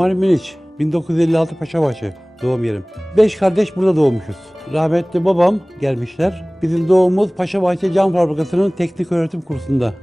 Kemal Miniç, 1956 Paşabaşı doğum yerim. Beş kardeş burada doğmuşuz. Rahmetli babam gelmişler. Bizim doğumumuz Paşabahçe Cam Fabrikası'nın teknik öğretim kursunda.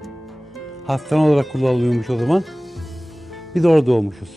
Hastane olarak kullanılıyormuş o zaman. Biz orada doğmuşuz.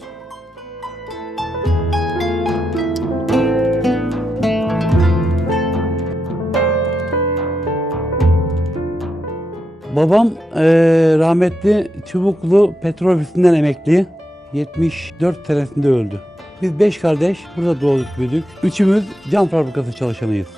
Babam eee, rahmetli Çubuklu Petrol Ofisi'nden emekli. 74 senesinde öldü. Biz beş kardeş burada doğduk büyüdük. Üçümüz cam fabrikası çalışanıyız.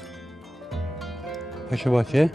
Paşabahçe.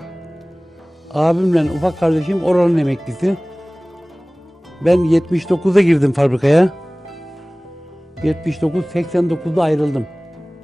Abimle ufak kardeşim oranın emeklisi. Ben 79'da girdim fabrikaya. 79 89'da ayrıldım.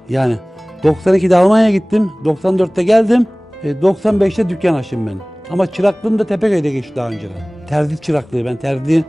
Yani 92'de Almanya'ya gittim. 94'te geldim. E, 95'te dükkan açtım ben. Ama çıraklığım da Tepeköy'de geçti daha önce. Terzi çıraklığı. Ben terzi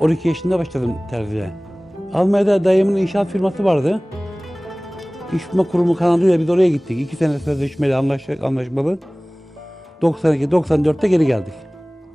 12 yaşında başladım terziye. Almanya'da dayımın inşaat firması vardı. İşletme kurumu kanalıyla biz oraya gittik. İki sene sözleşmeli anlaştık, anlaşmalı. 92, 94'te geri geldik.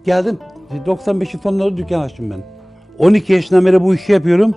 Geldim. 95'in sonları dükkan açtım ben. 12 yaşından beri bu işi yapıyorum.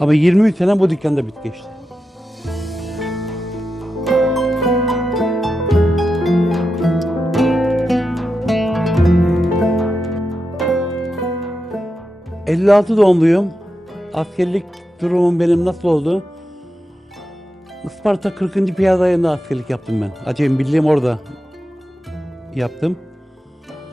Ama 23 sene bu dükkanda bit geçti. ...56 doğumluyum. Askerlik durumum benim nasıl oldu? Isparta 40. Piyade Ayı'nda askerlik yaptım ben. Acem Birliğim orada yaptım.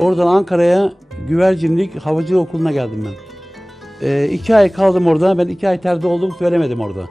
Oradan Ankara'ya güvercinlik havacılık okuluna geldim ben. Ee, iki ay kaldım orada. Ben iki ay terzi olduğumu söylemedim orada.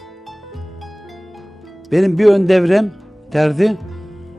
Benim bir ön devrem terzi.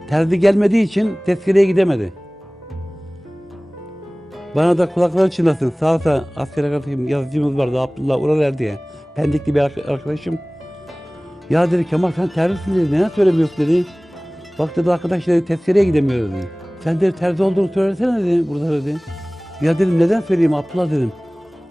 Terzi gelmediği için tezkereye gidemedi. Bana da kulakları çınlasın. Sağ olsa asker arkadaşım, yazıcımız vardı Abdullah Uraler diye. Pendikli bir arka- arkadaşım. Ya dedi Kemal sen terzisin dedi. Neden söylemiyorsun dedi. Bak dedi arkadaş dedi tezkereye gidemiyor dedi. Sen de terzi olduğunu söylesene dedi burada dedi. Ya dedim neden söyleyeyim Abdullah dedim.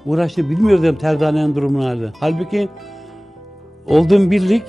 Uğraştı bilmiyor dedim terzanenin durumunu halde. Halbuki olduğum birlik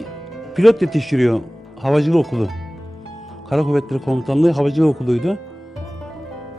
pilot yetiştiriyor havacılık okulu. Kara Kuvvetleri Komutanlığı Havacılık Okulu'ydu.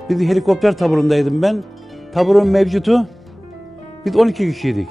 Biz helikopter taburundaydım ben. Taburun mevcutu biz 12 kişiydik.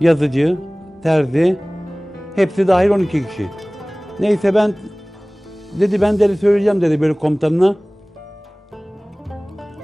Yazıcı, terzi, hepsi dahil 12 kişi. Neyse ben dedi ben dedi söyleyeceğim dedi böyle komutanına.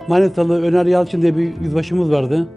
Manitalı Öner Yalçın diye bir yüzbaşımız vardı.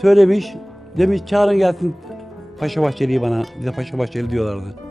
Söylemiş, demiş çağırın gelsin Paşa Bahçeli'yi bana. Bize Paşa Bahçeli diyorlardı.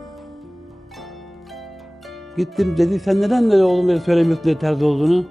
Gittim dedi sen neden dedi oğlum dedi söylemiyorsun dedi terzi olduğunu.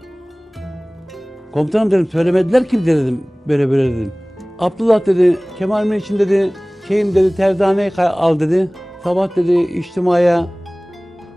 Komutanım dedim söylemediler ki dedim böyle böyle dedim. Abdullah dedi Kemal için dedi şeyin dedi terzaneyi al dedi. Sabah dedi içtimaya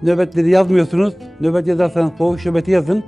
nöbet dedi yazmıyorsunuz. Nöbet yazarsanız soğuk nöbeti yazın.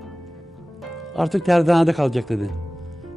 Artık terdanede kalacak dedi.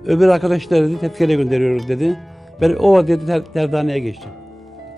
Öbür arkadaşlar dedi tezkere gönderiyoruz dedi. Ben o vaziyette ter, terdaneye geçtim.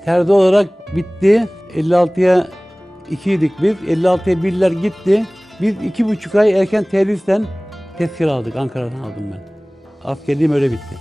Terzi olarak bitti. 56'ya 2'ydik biz. 56'ya 1'ler gitti. Biz iki buçuk ay erken terhisten tezkere aldık. Ankara'dan aldım ben. Askerliğim öyle bitti.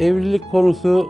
Evlilik konusu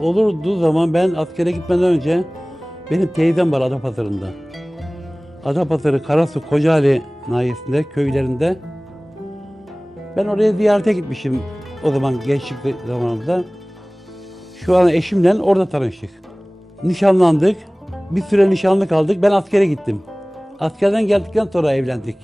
olurdu zaman ben askere gitmeden önce benim teyzem var Adapazarı'nda. Adapazarı, Karasu, Kocaeli nahiyesinde, köylerinde. Ben oraya ziyarete gitmişim o zaman gençlik zamanımda. Şu an eşimle orada tanıştık. Nişanlandık. Bir süre nişanlı kaldık. Ben askere gittim. Askerden geldikten sonra evlendik.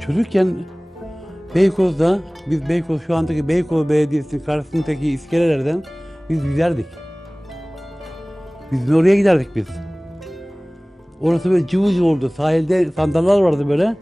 Çocukken Beykoz'da, biz Beykoz şu andaki Beykoz Belediyesi'nin karşısındaki iskelelerden biz yüzerdik. Biz oraya giderdik biz. Orası böyle cıvıl cıvıl oldu. Sahilde sandallar vardı böyle.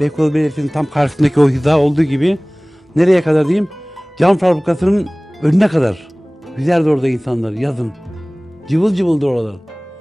Beykoz Belediyesi'nin tam karşısındaki o hiza olduğu gibi. Nereye kadar diyeyim? Cam fabrikasının önüne kadar. Yüzerdi orada insanlar yazın. Cıvıl cıvıldı oralar.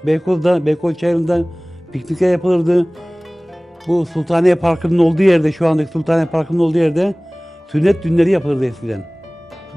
Beykoz'da, Beykoz çayırında piknikler yapılırdı. Bu Sultaniye Parkı'nın olduğu yerde, şu andaki Sultaniye Parkı'nın olduğu yerde sünnet düğünleri yapılırdı eskiden.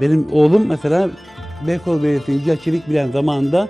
Benim oğlum mesela Beykoz Belediyesi'nin İlca Çelik bilen zamanında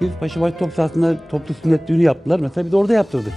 biz Paşabaşı top sahasında toplu sünnet düğünü yaptılar. Mesela biz de orada yaptırdık.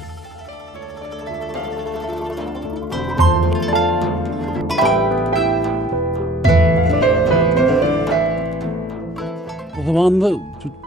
O zaman da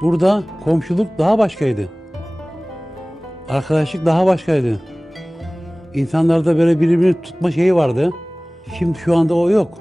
burada komşuluk daha başkaydı. Arkadaşlık daha başkaydı. İnsanlarda böyle birbirini tutma şeyi vardı. Şimdi şu anda o yok.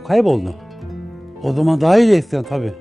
O kayboldu. O zaman daha iyiydi eskiden tabii.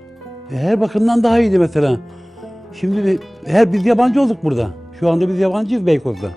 E, Her bakımdan daha iyiydi mesela. Şimdi her biz yabancı olduk burada. Şu anda biz yabancıyız Beykoz'da.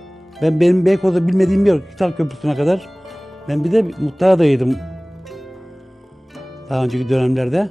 Ben benim Beykoz'da bilmediğim bir yer. Kitap Köprüsü'ne kadar. Ben bir de muhtar adayıydım. Daha önceki dönemlerde.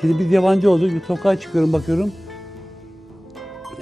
Şimdi biz yabancı olduk. Bir sokağa çıkıyorum bakıyorum.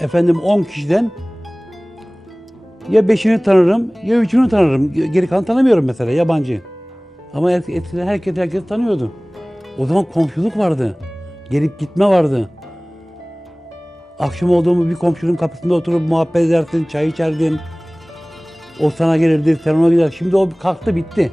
Efendim 10 kişiden ya 5'ini tanırım ya 3'ünü tanırım. Geri kalan tanımıyorum mesela yabancı. Ama es- eskiden herkes herkes tanıyordu. O zaman komşuluk vardı. Gelip gitme vardı. Akşam olduğumu bir komşunun kapısında oturup muhabbet edersin, çay içerdin. O sana gelirdi, sen ona gider. Şimdi o kalktı, bitti.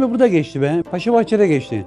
De burada geçti be. Paşabahçe'de geçti.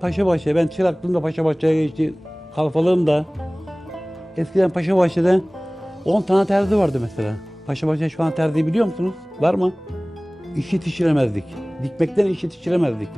Paşabahçe, ben çıraklığım da Paşabahçe'ye geçti. Kalfalığım da. Eskiden Paşabahçe'de 10 tane terzi vardı mesela. Paşabahçe şu an terzi biliyor musunuz? Var mı? İş yetiştiremezdik. Dikmekten iş yetiştiremezdik.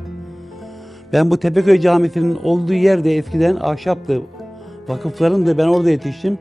Ben bu Tepeköy Camisi'nin olduğu yerde eskiden ahşaptı. Vakıfların da ben orada yetiştim.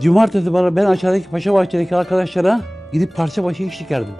Cumartesi bana ben aşağıdaki Paşabahçe'deki arkadaşlara gidip parça başı iş dikerdim.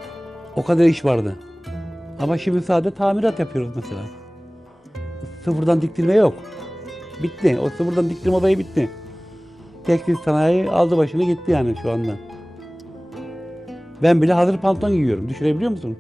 O kadar iş vardı. Ama şimdi sadece tamirat yapıyoruz mesela. Sıfırdan diktirme yok. Bitti. O sıfırdan diktirme olayı bitti. Tekstil sanayi aldı başını gitti yani şu anda. Ben bile hazır pantolon giyiyorum. Düşünebiliyor musunuz?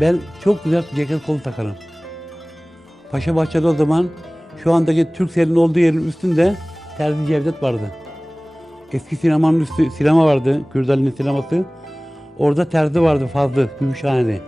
Ben çok güzel ceket kolu takarım. Paşa Bahçe'de o zaman şu andaki Türkcell'in olduğu yerin üstünde Terzi Cevdet vardı. Eski sinemanın üstü sinema vardı, Kürdali'nin sineması. Orada terzi vardı fazla, Gümüşhane'de.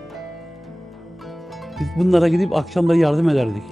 Biz bunlara gidip akşamları yardım ederdik.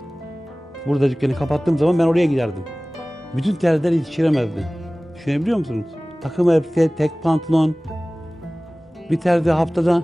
Burada dükkanı kapattığım zaman ben oraya giderdim. Bütün terziler yetiştiremezdi. Düşünebiliyor musunuz? Takım elbise, tek pantolon. Bir terzi haftada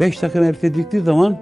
beş takım elbise diktiği zaman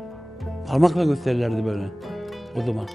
parmakla gösterirlerdi böyle o zaman.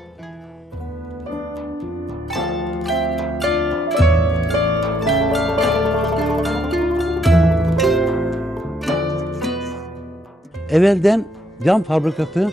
Evvelden cam fabrikası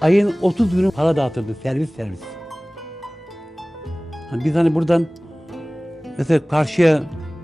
ayın 30 günü para dağıtırdı servis servis. Hani biz hani buradan mesela karşıya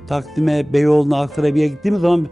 Taksim'e, Beyoğlu'na, Aksaray'a gittiğimiz zaman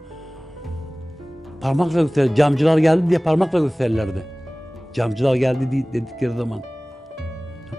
parmakla gösterir. Camcılar geldi diye parmakla gösterirlerdi. Camcılar geldi dedikleri zaman.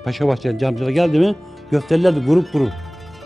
Paşa Bahçe'nin camcılar geldi mi gösterirlerdi grup grup.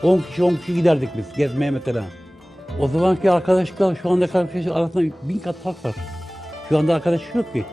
10 kişi 10 kişi giderdik biz gezmeye mesela. O zamanki arkadaşlıklar şu andaki arkadaşlar arasında bin kat fark var. Şu anda arkadaş yok ki.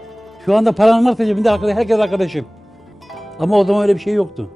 Şu anda paran varsa cebinde arkadaş, herkes arkadaşım. Ama o zaman öyle bir şey yoktu.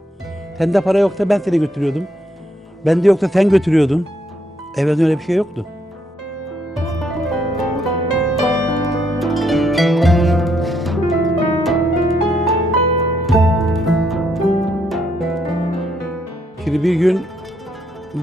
Sende para yoksa ben seni götürüyordum. Bende yoksa sen götürüyordun. Evet öyle bir şey yoktu. Şimdi bir gün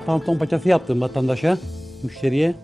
pantolon paçası yaptım vatandaşa, müşteriye.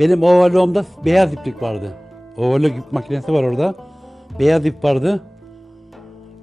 Benim overlock'umda beyaz iplik vardı. Overlock makinesi var orada. Beyaz ip vardı.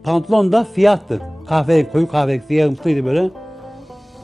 Pantolon da siyahtı. Kahve, koyu kahve, siyahımsıydı böyle.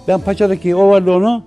Ben paçadaki overlock'unu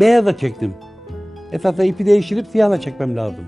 beyaza çektim. Esasında ipi değiştirip siyahla çekmem lazım.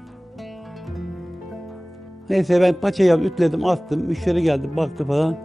Neyse ben paçayı ütledim, astım. Müşteri geldi, baktı falan.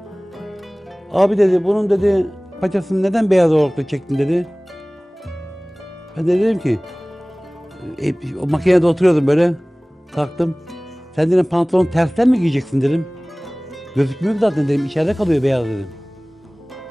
Abi dedi, bunun dedi paçasını neden beyaz olarak da çektin dedi. Ben de dedim ki, e, o makinede oturuyordum böyle, taktım. Sen dedim pantolon tersten mi giyeceksin dedim. Gözükmüyor zaten dedim, içeride kalıyor beyaz dedim.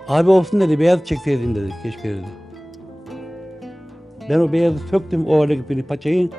Abi olsun dedi, beyaz çekseydin dedi, keşke dedi. Ben o beyazı söktüm overlock ipini, paçayı.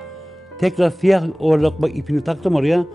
Tekrar siyah overlock ipini taktım oraya.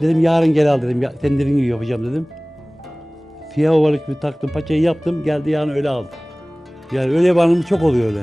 Dedim yarın gel al dedim, ya, senin dediğin gibi yapacağım dedim. Siyah bir taktım, paçayı yaptım, geldi yani öyle aldım. Yani öyle bir çok oluyor öyle.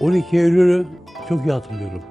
...12 Eylül'ü çok iyi hatırlıyorum.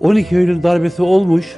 12 Eylül darbesi olmuş.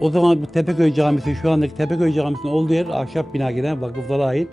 O zaman bu Tepeköy Camisi, şu andaki Tepeköy Camisi'nin olduğu yer ahşap bina gelen vakıflara ait.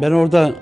Ben orada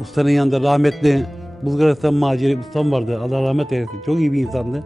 ustanın yanında rahmetli Bulgaristan maceri ustam vardı. Allah rahmet eylesin. Çok iyi bir insandı.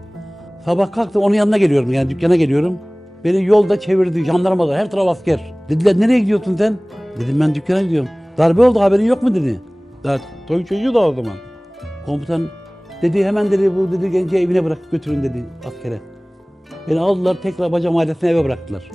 Sabah kalktım onun yanına geliyorum yani dükkana geliyorum. Beni yolda çevirdi jandarmalar her taraf asker. Dediler nereye gidiyorsun sen? Dedim ben dükkana gidiyorum. Darbe oldu haberin yok mu dedi. Daha toy çocuğu da o zaman. Komutan dedi hemen dedi bu dedi genci evine bırak götürün dedi askere. Beni aldılar tekrar Baca Mahallesi'ne eve bıraktılar.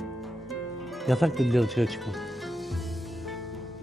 Yasak dediler dışarı çıkma.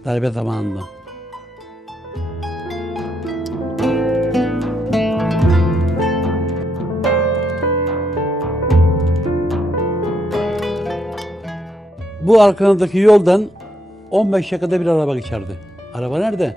Darbe zamanında. Bu arkanızdaki yoldan 15 dakikada bir araba geçerdi. Araba nerede?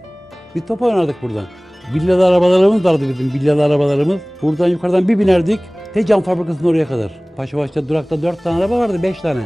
Bir top oynardık buradan. Villalı arabalarımız vardı bizim villalı arabalarımız. Buradan yukarıdan bir binerdik. Te cam fabrikasının oraya kadar. Paşabaş'ta durakta 4 tane araba vardı 5 tane.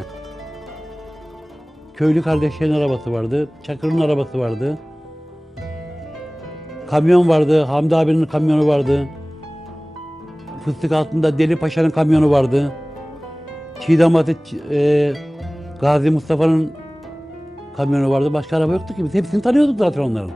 Köylü kardeşlerin arabası vardı. Çakır'ın arabası vardı. Kamyon vardı. Hamdi abinin kamyonu vardı. Fıstık altında Deli Paşa'nın kamyonu vardı. Çiğdem Ateş, e, Gazi Mustafa'nın kamyonu vardı. Başka araba yoktu ki. Biz hepsini tanıyorduk zaten onların.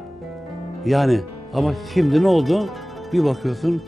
Yani ama şimdi ne oldu? Bir bakıyorsun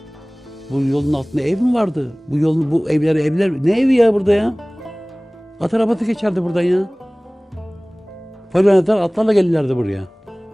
bu yolun altında ev mi vardı? Bu yolun bu evler evler ne evi ya burada ya? At arabası geçerdi buradan ya. Polonyalar atlarla gelirlerdi buraya.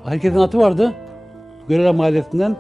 Herkesin atı vardı. Görele mahallesinden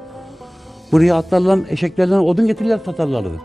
buraya atlarla eşeklerden odun getirirler satarlardı.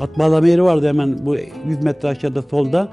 At bağlama yeri vardı hemen bu 100 metre aşağıda solda.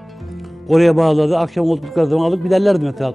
Oraya bağladı. Akşam oldukları zaman alıp giderlerdi mesela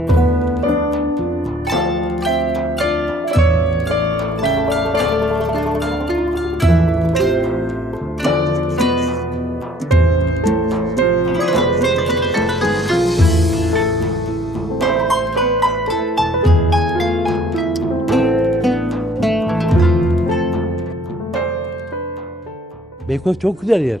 Beykoz çok güzel yer.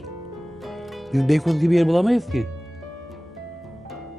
Biz Beykoz gibi yer bulamayız ki.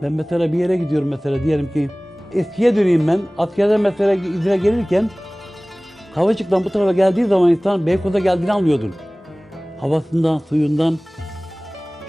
Ben mesela bir yere gidiyorum mesela diyelim ki eskiye döneyim ben. Askerden mesela izine gelirken Kavacık'tan bu tarafa geldiği zaman insan Beykoz'a geldiğini anlıyordun. Havasından, suyundan.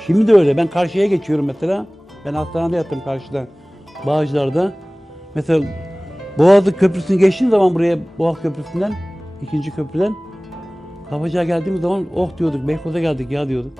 Şimdi de öyle. Ben karşıya geçiyorum mesela. Ben hastanede yattım karşıda. Bağcılar'da. Mesela Boğazı Köprüsü'nü geçtiğim zaman buraya Boğaz Köprüsü'nden, ikinci köprüden Kavacık'a geldiğimiz zaman oh diyorduk, Beykoz'a geldik ya diyorduk.